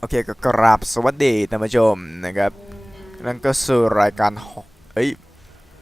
โอเคก็กราบสวัสดีท่านผู้ชมนะครับ นั่นก็สู่รายการเอ้ย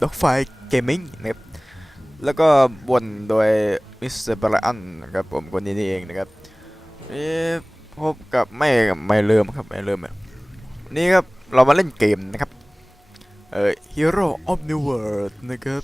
ดอกไฟเกมมิ่งนะครับ แล้วก็บนโดยมิสเตอร์บรอันนะครับผมคนนี้นี่เองนะครับนี่พบกับไม่ไม่เริ่มครับไม่เริ่มอะนี่ครับเรามาเล่นเกมนะครับ เอ่อ Hero of the World นะครับ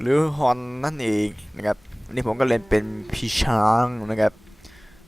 หรือฮอนนั่นเองนะครับนนี้ผมก็เล่นเป็นพี่ช้างนะครับ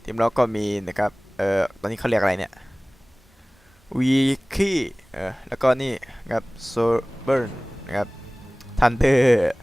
ทีมเราก็มีนะครับ เอ่อตอนนี้เขาเรียกอะไรเนี่ยวีคีเออแล้วก็นี่ครับโซเบิร์นนะครับทันเดอร์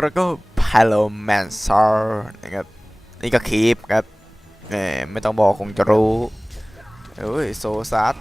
แล้วก็พาโลแมนซาร์นะครับนี่ก็คีปครับเออไม่ต้องบอกคงจะรู้เอ้ยโซซัส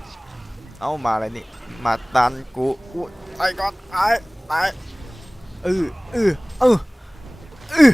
เอามาอะไรนี่มาตันกูกูไปก่อนตายตายเออเออเออเออ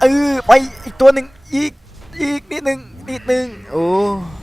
เออไปอีกตัวหนึ่งอีก อีกนิดหนึ่งนิดหนึ่งโอ้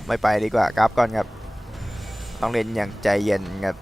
ไม่ไปดีกว่าครับก่อนครับต้องเล่นอย่างใจเย็นครับ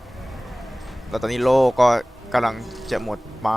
แล้วตอนนี้โลกก็กำลังจะหมดไป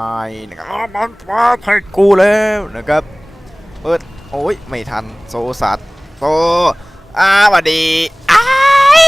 นะครับอ้าวมันมาให้กูแล้วนะครับเปิดโอ้ยไม่ทันโซสัตโตอาสวัสดีอ้าย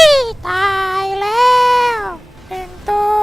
ตายแล้วหนึ่งตัว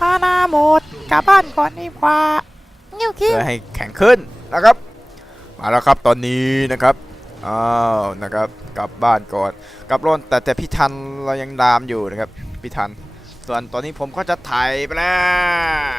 ปานาหมดกลับบ้านก่อนดีกว่านิ้วคิ้วเพื่อให้แข็งขึ้นนะครับ มาแล้วครับตอนนี้นะครับ อ้าวนะครับกลับบ้านก่อนกลับร่นแต่แต่พี่ทันเรายังดามอยู่นะครับพี่ทัน ส่วนตอนนี้ผมก็จะถ่ายไปแล้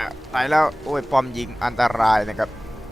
วถ่ายแล้วโอ้ยปอมยิงอันตรายนะครับ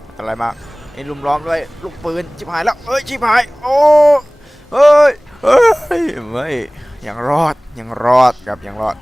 อันตรายมากไอ้ลุมล้อมด้วยลูกปืนชิบหายแล้วเอ้ยชิบหายโอ้เฮ้ยเฮ้ยไม่ยังรอดยังรอดครับยังรอด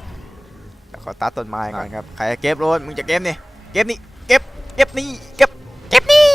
ขอตัดต้นไม้ก่อนครับใครจะเก็บรนมึงจะเก็บนี่เก็บนี่เก็บเก็บนี่เก็บเก็บนี่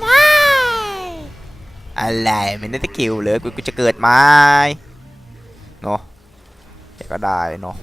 ได้ อะไรไม่ได้ตะคิวเลยกูกูจะเกิดไหมเนาะแต่ก็ได้เนาะ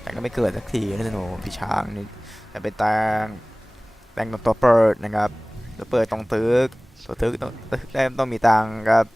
แต่ก็ไม่เกิดสักทีนะหนูพี่ช้างนี่แต่เป็นแตงแตงตัวเปิดนะครับตัวเปิดต้องตึกตัวตึกต้องตึกได้ต้องมีตังค์ครับ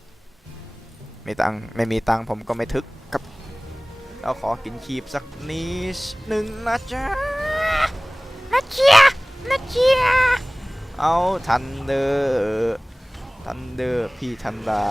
มีตังค์ไม่มีตังค์ผมก็ไม่ทึกครับเราขอกินคีบสักนิดหนึ่งนะจ๊ะนะเจียนะเจียเอาทันเดอร์ ทันเดอร์พี่ทันดา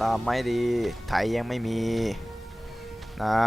ตามไม่ดี ไถยังไม่มี นะ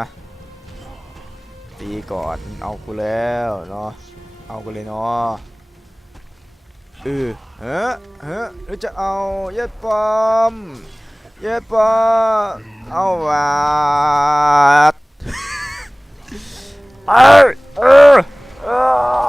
ตีก่อน เอากูแล้วเนาะ เอากูเลยเนาะเออเฮ้อเฮ้อหรือจะเอาเย็ดปอมเย็ดปอมเอาวาดเออเออเอ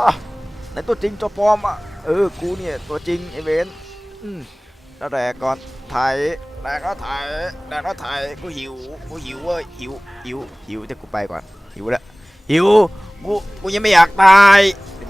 อในตัวจริงตัวปอมอะ เออกูเนี่ยตัวจริงไอเวนอืมแล้วแดกก่อนถ่ายแดกแล้วถ่ายแดกแล้วถ่ายกูหิวกูหิวเว้ยหิวหิวหิวแต่กูไปก่อนหิวแล้วหิวกูกูยังไม่อยากตาย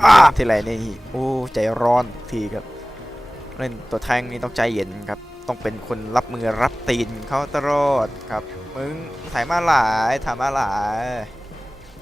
อ้าทีไรนี่โอ้ใจร้อนทีครับเล่นตัวแทงนี่ต้องใจเย็นครับต้องเป็นคนรับมือรับตีนเขาตลอดครับมึงถ่ายมาหลายถ่ายมาหลาย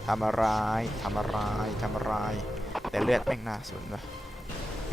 ทำอะไรทำอะไรทำอะไรแต่เลือดแม่งน่าสนนะเ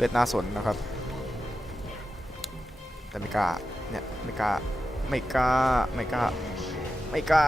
ลือดน่าสนนะครับ แต่ไม่กล้าเนี่ยไม่กล้าไม่กล้าไม่กล้าไม่กล้า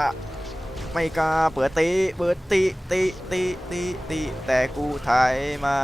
ไม่กล้าเปิดตีเปิดตีตีตีตีตีแต่กูไทยไม่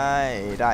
ได้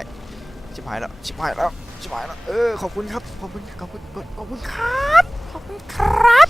ชิบหายแล้วชิบหายแล้วชิบหายแล้วเออขอบคุณครับขอบคุณขอบคุณขอบคุณครับขอบคุณครับ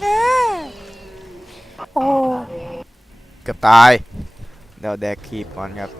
เน่โอ้เกือบตายเดี๋ยวแดกคีบก่อนครับ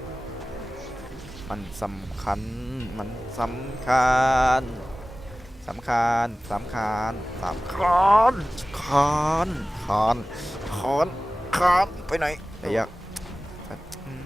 มันสำคัญ มันสำคัญสำคัญสำคัญสำคัญคานคานคานคานไปไหนไอ้ยักษ์อืม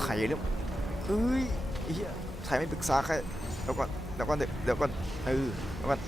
ไถเรื่องเอ้ยไอ้เหี้ยไม่ปรึกษาใครเดี๋ยวก่อนเดี๋ยวก่อนเดี๋ยวก่อนเออเดี๋ยวก่อน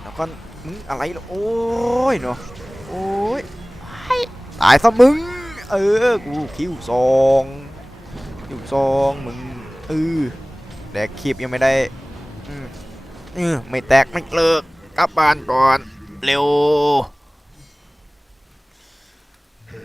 เดี๋ยวก่อนมึงอะไรล่ะโอ้ยเนาะโอ้ยตายซะมึง เออ กูคิวซอง คิวซองมึงเออแดกคลิปยังไม่ได้อืมเออไม่แตกไม่เลิกกลับบ้านก่อน เร็ว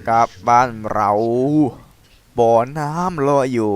กลับบ้านเราบ่อน้ำรออยู่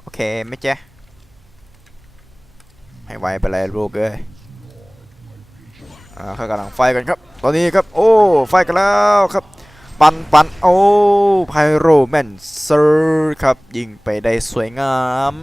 โอเคไหม่เจ๊ให้ไวไปเลยลูกเอ้ยอ่าเขากำลังไฟกันครับ ตอนนี้ครับ โอ้ ไฟกันแล้วครับ ปันปันโอ้ไพโรแมนเซอร์ครับยิงไปได้สวยงาม